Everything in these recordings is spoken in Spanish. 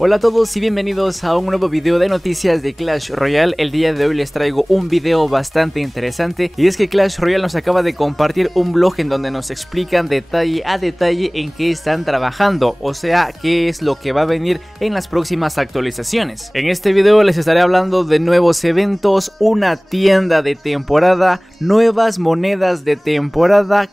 Hola a todos y bienvenidos a un nuevo video de noticias de Clash Royale. El día de hoy les traigo un video bastante interesante y es que Clash Royale nos acaba de compartir un blog en donde nos explican detalle a detalle en qué están trabajando, o sea, qué es lo que va a venir en las próximas actualizaciones. En este video les estaré hablando de nuevos eventos, una tienda de temporada, nuevas monedas de temporada,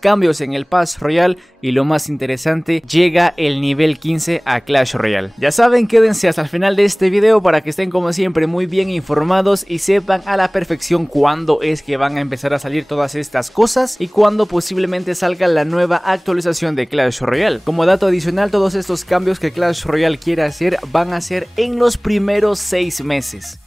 cambios en el Pass Royale y lo más interesante, llega el nivel 15 a Clash Royale. Ya saben, quédense hasta el final de este video para que estén como siempre muy bien informados y sepan a la perfección cuándo es que van a empezar a salir todas estas cosas y cuándo posiblemente salga la nueva actualización de Clash Royale. Como dato adicional, todos estos cambios que Clash Royale quiere hacer van a ser en los primeros 6 meses.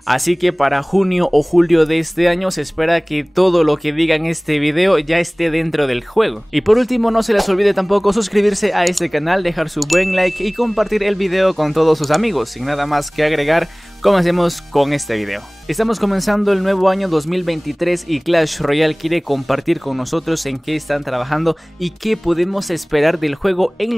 Así que para junio o julio de este año se espera que todo lo que diga en este video ya esté dentro del juego. Y por último no se les olvide tampoco suscribirse a este canal, dejar su buen like y compartir el video con todos sus amigos. Sin nada más que agregar, comencemos con este video. Estamos comenzando el nuevo año 2023 y Clash Royale quiere compartir con nosotros en qué están trabajando y qué podemos esperar del juego en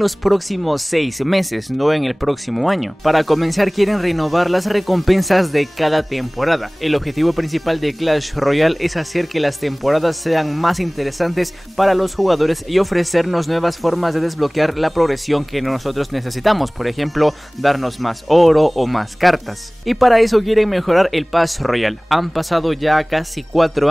los próximos 6 meses, no en el próximo año. Para comenzar quieren renovar las recompensas de cada temporada. El objetivo principal de Clash Royale es hacer que las temporadas sean más interesantes para los jugadores y ofrecernos nuevas formas de desbloquear la progresión que nosotros necesitamos, por ejemplo, darnos más oro o más cartas. Para eso quieren mejorar el paso Royal. Han pasado ya casi 4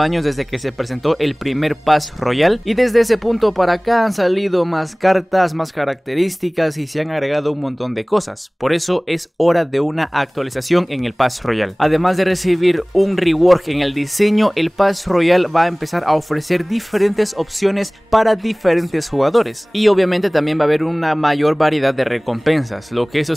años desde que se presentó el primer Pass Royal y desde ese punto para acá han salido más cartas, más características y se han agregado un montón de cosas. Por eso es hora de una actualización en el Pass Royal. Además de recibir un rework en el diseño, el Pass Royal va a empezar a ofrecer diferentes opciones para diferentes jugadores. Y obviamente también va a haber una mayor variedad de recompensas. Lo que eso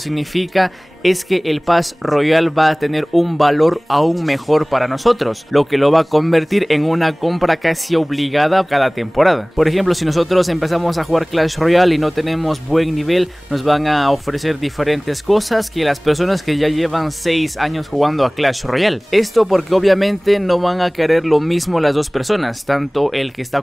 significa es que el Pass Royal va a tener un valor aún mejor para nosotros, lo que lo va a convertir en una compra casi obligada cada temporada. Por ejemplo, si nosotros empezamos a jugar Clash Royale y no tenemos buen nivel, nos van a ofrecer diferentes cosas que las personas que ya llevan 6 años jugando a Clash Royale. Esto porque obviamente no van a querer lo mismo las dos personas, tanto el que está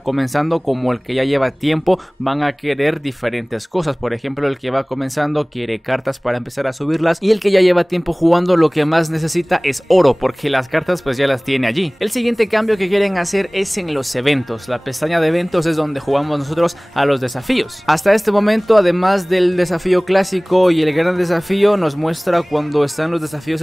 comenzando como el que ya lleva tiempo van a querer diferentes cosas. Por ejemplo, el que va comenzando quiere cartas para empezar a subirlas y el que ya lleva tiempo jugando lo que más necesita es oro porque las cartas pues ya las tiene allí. El siguiente cambio que quieren hacer es en los eventos. La pestaña de eventos es donde jugamos nosotros a los desafíos. Hasta este momento, además del desafío clásico y el gran desafío, nos muestra cuando están los desafíos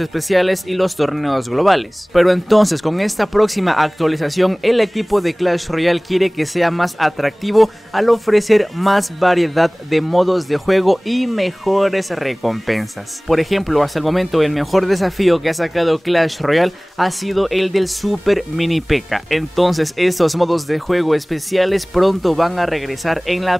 especiales y los torneos globales. Pero entonces, con esta próxima actualización, el equipo de Clash Royale quiere que sea más atractivo al ofrecer más variedad de modos de juego y mejores recompensas. Por ejemplo, hasta el momento el mejor desafío que ha sacado Clash Royale ha sido el del Super Mini P.E.K.K.A. Entonces estos modos de juego especiales pronto van a regresar en la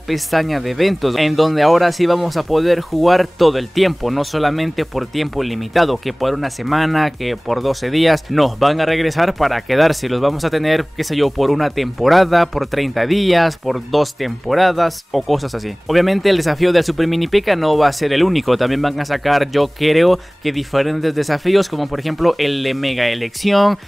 pestaña de eventos, en donde ahora sí vamos a poder jugar todo el tiempo, no solamente por tiempo limitado, que por una semana, que por 12 días, no, van a regresar para quedarse, los vamos a tener, qué sé yo, por una temporada, por 30 días, por dos temporadas o cosas así. Obviamente el desafío del Super Mini P.E.K.K.A. no va a ser el único, también van a sacar yo creo que diferentes desafíos como por ejemplo el de Mega Elección,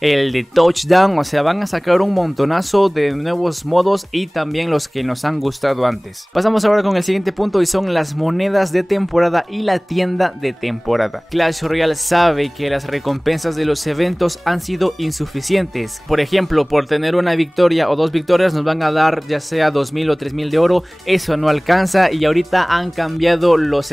el de Touchdown, o sea, van a sacar un montonazo de nuevos modos y también los que nos han gustado antes. Pasamos ahora con el siguiente punto y son las monedas de temporada y la tienda de temporada. Clash Royale sabe que las recompensas de los eventos han sido insuficientes. Por ejemplo, por tener una victoria o dos victorias nos van a dar ya sea 2000 o 3000 de oro, eso no alcanza y ahorita han cambiado los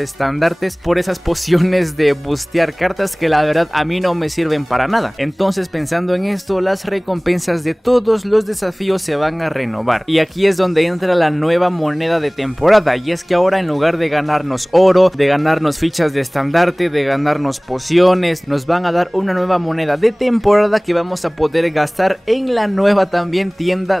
estandartes por esas pociones de bustear cartas que la verdad a mí no me sirven para nada. Entonces pensando en esto, las recompensas de todos los desafíos se van a renovar. Y aquí es donde entra la nueva moneda de temporada. Y es que ahora en lugar de ganarnos oro, de ganarnos fichas de estandarte, de ganarnos pociones, nos van a dar una nueva moneda de temporada que vamos a poder gastar en la nueva también tienda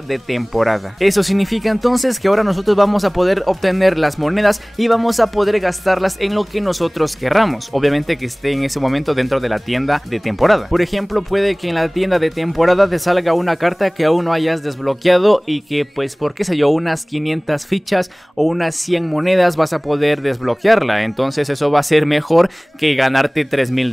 de temporada. Eso significa entonces que ahora nosotros vamos a poder obtener las monedas y vamos a poder gastarlas en lo que nosotros querramos. Obviamente que esté en ese momento dentro de la tienda de temporada. Por ejemplo puede que en la tienda de temporada te salga una carta que aún no hayas desbloqueado y que pues por qué sé yo unas 500 fichas o unas 100 monedas vas a poder desbloquearla, entonces eso va a ser mejor que ganarte 3000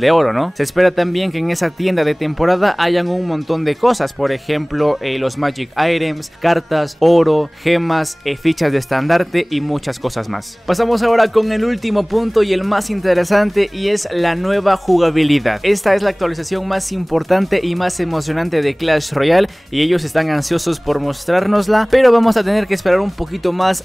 de oro, ¿no? Se espera también que en esa tienda de temporada hayan un montón de cosas, por ejemplo eh, los Magic Items, cartas, oro, gemas, eh, fichas de estandarte y muchas cosas más. Pasamos ahora con el último punto y el más interesante y es la nueva jugabilidad. Esta es la actualización más importante y más emocionante de Clash Royale y ellos están ansiosos por mostrárnosla, pero vamos a tener que esperar un poquito más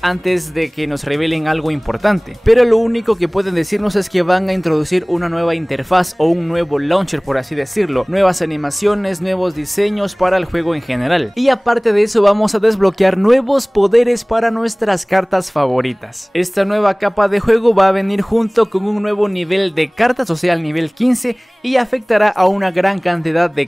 antes de que nos revelen algo importante. Pero lo único que pueden decirnos es que van a introducir una nueva interfaz o un nuevo launcher por así decirlo, nuevas animaciones, nuevos diseños para el juego en general. Y aparte de eso vamos a desbloquear nuevos poderes para nuestras cartas favoritas. Esta nueva capa de juego va a venir junto con un nuevo nivel de cartas, o sea el nivel 15, y afectará a una gran cantidad de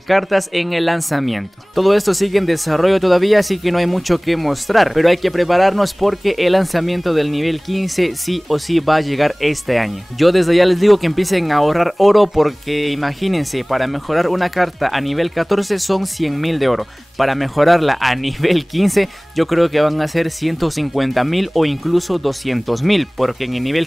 cartas en el lanzamiento. Todo esto sigue en desarrollo todavía, así que no hay mucho que mostrar, pero hay que prepararnos porque el lanzamiento del nivel 15 sí o sí va a llegar este año. Yo desde ya les digo que empiecen a ahorrar oro porque imagínense, para mejorar una carta a nivel 14 son 100 mil de oro. Para mejorarla a nivel 15 yo creo que van a ser 150 mil o incluso 200 mil porque en el nivel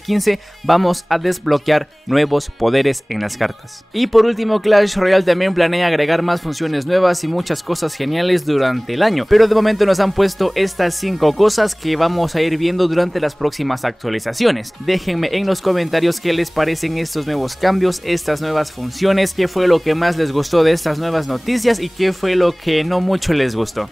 15 vamos a desbloquear nuevos poderes en las cartas. Y por último Clash Royale también planea agregar más funciones nuevas y muchas cosas geniales durante el año. Pero de momento nos han puesto estas 5 cosas que vamos a ir viendo durante las próximas actualizaciones. Déjenme en los comentarios qué les parecen estos nuevos cambios, estas nuevas funciones, qué fue lo que más les gustó de estas nuevas noticias y qué fue lo que no mucho les gustó.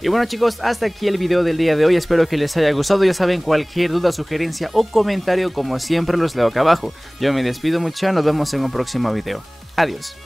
Y bueno chicos, hasta aquí el video del día de hoy, espero que les haya gustado, ya saben cualquier duda, sugerencia o comentario como siempre los leo acá abajo. Yo me despido mucho, nos vemos en un próximo video. Adiós.